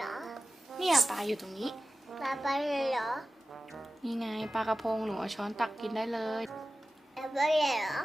เหรอเนี่ยปลาอยู่ตรงนี้ ปลาไปเลยเหรอนี่ไงปลากระพงหนูเอาช้อนตักกินได้เลยปลาไปเลยเหรอ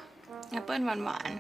แอปเปิ้ลหวานหวาน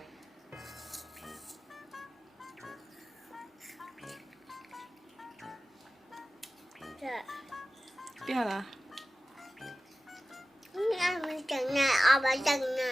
จะๆเปรี้ยวเหรอนี่มันจากไหนเอามาจากไหน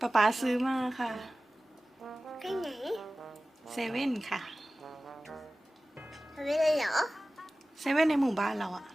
ป๊าป๊าซื้อมาค่ะที่ไหน เซเว่นค่ะปลา ไปเลยเหรอเซเว่นในหมู่บ้านเราอะ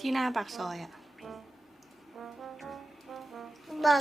ที่หน้าปากซอยอะบอก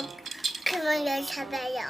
คือมันเดินทางไปเหรอ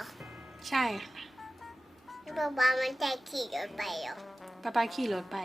ใช่ค่ะบอกว่ามันจะขี่รถไปเหรอป๊าป๊าขี่รถไป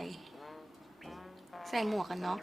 ใส่หมวกกันเนาะ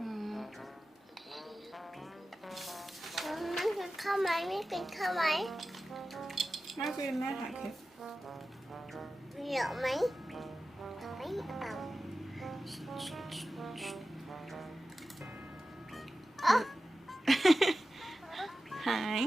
อืมมันกินข้าวไหมไม่กินข้าวไหมแม่เป็นแม่ถ่ายคลิปมี เหรอไหมไม่เอาเอ๋อหาย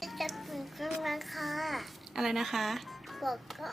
จะกินข้าวไหมค่ะอะไรนะคะบอกก็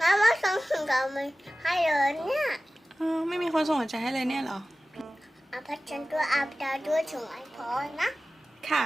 น้ำมาส่งถึงเรามันให้เลยเนี่ยเออไม่มีคนส่งหัวใจให้เลยเนี่ยเหรอเอาพัชนตัวอาบดาวด้วยถึงไอพอนะ ค่ะ